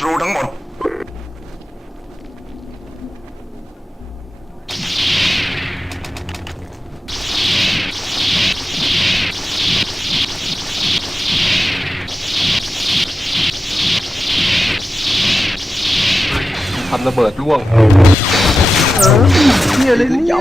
ตรูทั้งหมด ทำระเบิดร่วงเนี่ยเลยเนี่ย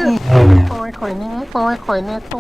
คอยคอยแน่ปล่อยคอยแน่โถ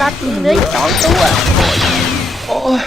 ตัดอีกเลยสองตัว โอ้ย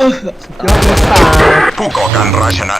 ยอดเลยตาผู้ก่อการร้ายชนะ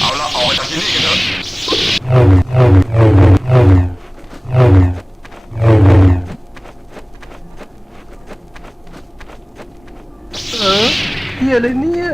เอาละออกไปจากที่นี่กันเถอะเออเฮียเลยเนี่ย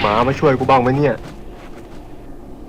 หมามาช่วยกูบ้างไหมเนี่ย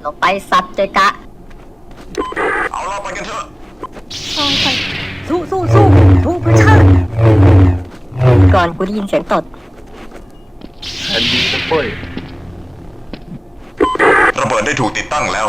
เราไปสัตว์เจกะ เอาละไปกันเถอะ อนกูได้ยินเสียงตดแอนดี้นะเฟ้ยระเบิดได้ถูกติดตั้งแล้ว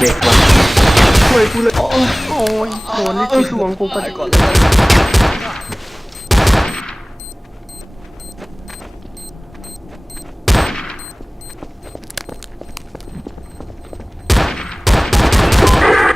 เด็กๆว่ะช่วยกูเลยโอ้ยโอ้ยโดนลิขิตดวงกูก็ตายดีก่อนเลย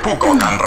ผู้ก่อการ